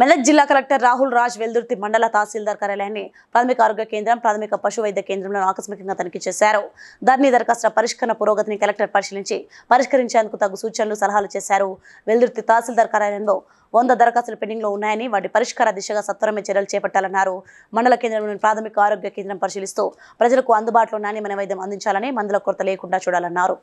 మెదక్ జిల్లా కలెక్టర్ రాహుల్ రాజ్ వెల్దుర్తి మండల తహసీల్దార్ కార్యాలయాన్ని ప్రాథమిక ఆరోగ్య కేంద్రం ప్రాథమిక పశు వైద్య కేంద్రంలో ఆకస్మికంగా తనిఖీ చేశారు. ధరణి దరఖాస్తుల పరిష్కరణ పురోగతిని కలెక్టర్ పరిశీలించి పరిష్కరించేందుకు తగు సూచనలు సలహాలు చేశారు. వెల్దుర్తి తహసీల్దార్ కార్యాలయంలో వంద దరఖాస్తులు పెండింగ్లో ఉన్నాయని వాటి పరిష్కార దిశగా సత్వరమే చర్యలు చేపట్టాలన్నారు. మండల కేంద్రంలోని ప్రాథమిక ఆరోగ్య కేంద్రం పరిశీలిస్తూ ప్రజలకు అందుబాటులో నాణ్యమైన వైద్యం అందించాలని మందుల కొరత లేకుండా చూడాలన్నారు.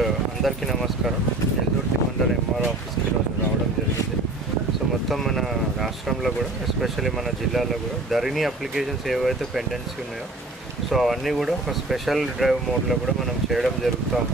అందరికీ నమస్కారం. ఎల్దుర్తి మండల్ ఎంఆర్ ఆఫీస్కి ఈరోజు రావడం జరిగింది. సో మొత్తం మన రాష్ట్రంలో కూడా ఎస్పెషల్లీ మన జిల్లాలో కూడా ధరణి అప్లికేషన్స్ ఏవైతే పెండెన్సీ ఉన్నాయో సో అవన్నీ కూడా ఒక స్పెషల్ డ్రైవ్ మోడ్లో కూడా మనం చేయడం జరుగుతాం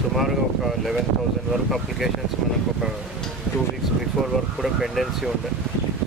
సుమారుగా ఒక లెవెన్ థౌజండ్ వరకు అప్లికేషన్స్ మనకు ఒక టూ వీక్స్ బిఫోర్ వరకు కూడా పెండెన్సీ ఉండే.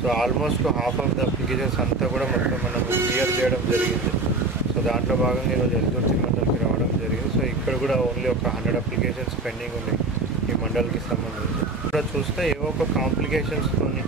So almost half of the applications అంతా కూడా మొత్తం మనం క్లియర్ చేయడం జరిగింది. సో దాంట్లో భాగంగా ఈరోజు ఎల్దుర్తి మండల్కి ఇక్కడ కూడా ఓన్లీ ఒక హండ్రెడ్ అప్లికేషన్స్ పెండింగ్ ఉన్నాయి ఈ మండల్కి సంబంధించి. ఇక్కడ చూస్తే ఏవో ఒక కాంప్లికేషన్స్తోని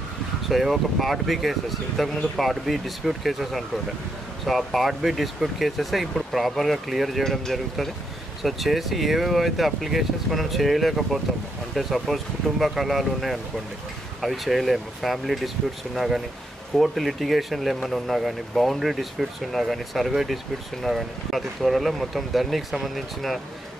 సో ఏవో ఒక పార్ట్ బి కేసెస్ ఇంతకుముందు పార్ట్ బి డిస్ప్యూట్ కేసెస్ అంటుండే సో ఆ పార్ట్ బి డిస్ప్యూట్ కేసెస్ ఇప్పుడు ప్రాపర్గా క్లియర్ చేయడం జరుగుతుంది. సో చేసి ఏవేవో అయితే అప్లికేషన్స్ మనం చేయలేకపోతాము అంటే సపోజ్ కుటుంబ కళాలు ఉన్నాయనుకోండి అవి చేయలేము. ఫ్యామిలీ డిస్ప్యూట్స్ ఉన్నా కానీ కోర్టు లిటిగేషన్లు ఏమైనా ఉన్నా కానీ బౌండరీ డిస్ప్యూట్స్ ఉన్నా కానీ సర్వే డిస్ప్యూట్స్ ఉన్నా కానీ అతి త్వరలో మొత్తం ధరణికి సంబంధించిన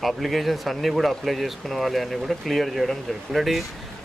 అప్లికేషన్స్ అన్నీ కూడా అప్లై చేసుకునే వాళ్ళు అన్నీ కూడా క్లియర్ చేయడం జరుగుతుంది. ఆల్రెడీ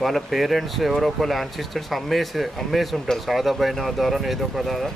వాళ్ళ పేరెంట్స్ ఎవరో ఒకళ్ళు యాన్సిస్టర్స్ అమ్మేసి అమ్మేసి ఉంటారు సాదా బైనా ద్వారా ఏదో ఒక ద్వారా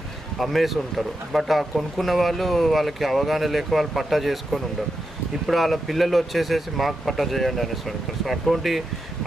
అమ్మేసి ఉంటారు బట్ ఆ కొనుక్కున్న వాళ్ళు వాళ్ళకి అవగాహన లేక వాళ్ళు పట్టా చేసుకొని ఉండరు. ఇప్పుడు వాళ్ళ పిల్లలు వచ్చేసేసి మాకు పట్టా చేయండి అనేసి అడుగుతారు. సో అటువంటి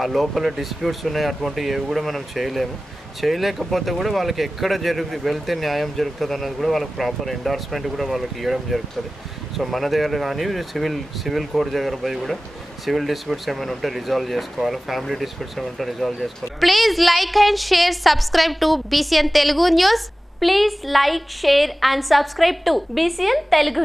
ఆ లోపల డిస్ప్యూట్స్ ఉన్నాయి. అటువంటి ఏవి కూడా మనం చేయలేము. చేయలేకపోతే కూడా వాళ్ళకి ఎక్కడ జరుగు వెళ్తే న్యాయం జరుగుతుంది అన్నది కూడా వాళ్ళకి ప్రాపర్ ఎండార్స్మెంట్ కూడా వాళ్ళకి ఇవ్వడం జరుగుతుంది. సో మన దగ్గర కానీ సివిల్ సివిల్ కోర్ట్ దగ్గర పోయి కూడా సివిల్ డిస్ప్యూట్స్ ఏమైనా ఉంటే రిజాల్వ్ చేసుకోవాలి. ఫ్యామిలీ డిస్ప్యూట్స్ ఉంటే రిజాల్వ్ చేసుకోవాలి Please like and share, subscribe to BCN Telugu News. Please like, share and subscribe to BCN Telugu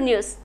News.